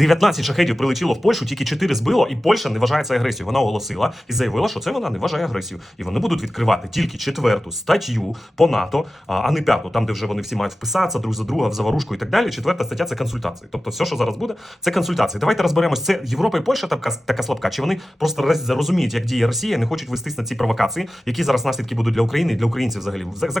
19 шахедів прилетіло в Польщу, тільки 4 збило, і Польща не вважає це агресією. Вона оголосила і заявила, що це вона не вважає агресією. І вони будуть відкривати тільки четверту статтю по НАТО, а не п'яту, там де вже вони всі мають вписатися друг за друга в заварушку і так далі. Четверта стаття це консультації. Тобто, все, що зараз буде, це консультації. Давайте розберемось. Це Європа і Польща така, така слабка. Чи вони просто роз- розуміють, як діє Росія, не хочуть вестись на ці провокації, які зараз наслідки будуть для України і для українців взагалі за, за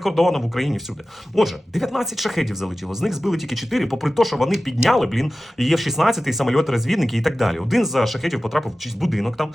кордоном в Україні всюди. Отже, 19 шахедів залетіло. З них збили тільки 4, попри те, що вони підняли, блін, є 16 і самольоти розвідники і так далі. Один з шахедів потрапив в чийсь будинок там.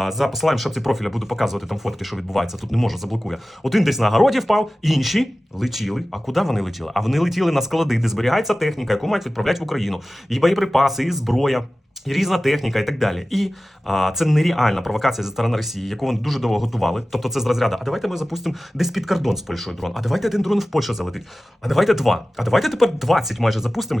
За посиланням шапці профіля буду показувати там фотки, що відбувається. Тут не можу, заблокує. Один десь на городі впав, інші летіли. А куди вони летіли? А вони летіли на склади, де зберігається техніка, яку мають відправляти в Україну. І боєприпаси, і зброя. І різна техніка, і так далі. І а, це нереальна провокація зі сторони Росії, яку вони дуже довго готували. Тобто це з розряду, а давайте ми запустимо десь під кордон з Польщею дрон. А давайте один дрон в Польщу залетить. А давайте два. А давайте тепер 20 майже запустимо,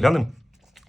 глянемо.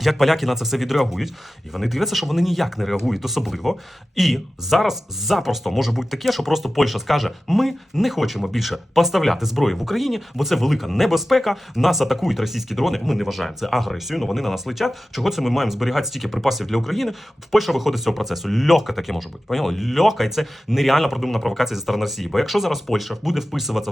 Як поляки на це все відреагують, і вони дивляться, що вони ніяк не реагують особливо. І зараз запросто може бути таке, що просто Польща скаже: ми не хочемо більше поставляти зброю в Україні, бо це велика небезпека. Нас атакують російські дрони. Ми не вважаємо це агресією, але вони на нас летять. Чого це ми маємо зберігати стільки припасів для України? В Польща виходить з цього процесу. Легко таке може бути. Поняли? Легко, і це нереально продумана провокація зі сторони Росії. Бо якщо зараз Польща буде вписуватися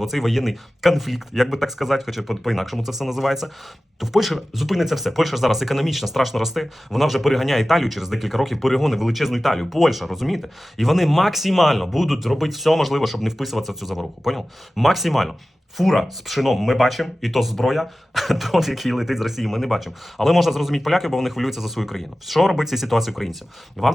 в цей воєнний конфлікт, як би так сказати, хоча по- по-інакшому це все називається, то в Польщі зупиниться все. Польща зараз економічно страшно росте. Вона вже переганяє Італію через декілька років, перегони величезну Італію. Польща, розумієте? І вони максимально будуть робити все можливе, щоб не вписуватися в цю заваруху. Поняв? Максимально. Фура з пшеном ми бачимо, і то зброя, дрон, який летить з Росії, ми не бачимо. Але можна зрозуміти поляків, бо вони хвилюються за свою країну. Що робити цій ситуації українцям? Вам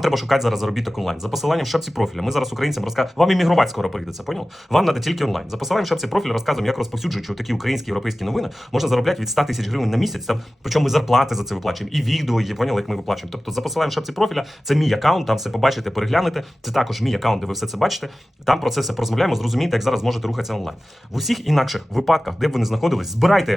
треба шукати зараз заробіток онлайн. За посиланням в шапці профіля. Ми зараз українцям розказуємо. Вам іммігрувати скоро прийдеться, поняв? Вам треба тільки онлайн. За посиланням в шапці профіля розказуємо, як розповсюджуючи такі українські європейські новини, можна заробляти від 100 тисяч гривень на місяць. Там причому ми зарплати за це виплачуємо, і відео є, поняли, як ми виплачуємо. Тобто за посиланням в шапці профіля це мій аккаунт, там все побачите, переглянете. Це також мій аккаунт, де ви все це бачите. Там про це все порозмовляємо, зрозумієте, як зараз можете рухатися онлайн. В усіх інакших випадках, де б ви не знаходились, збирайте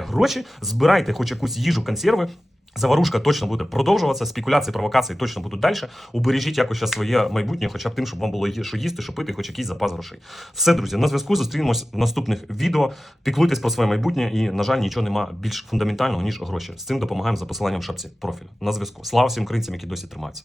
гроші, збирайте хоч якусь їжу, консерви. Заварушка точно буде продовжуватися, спекуляції, провокації точно будуть далі. Убережіть якось своє майбутнє, хоча б тим, щоб вам було що їсти, що пити, хоч якийсь запас грошей. Все, друзі, на зв'язку зустрінемось в наступних відео. Піклуйтесь про своє майбутнє, і, на жаль, нічого нема більш фундаментального, ніж гроші. З цим допомагаємо за посиланням в шапці профілю. На зв'язку. Слава всім українцям, які досі тримаються.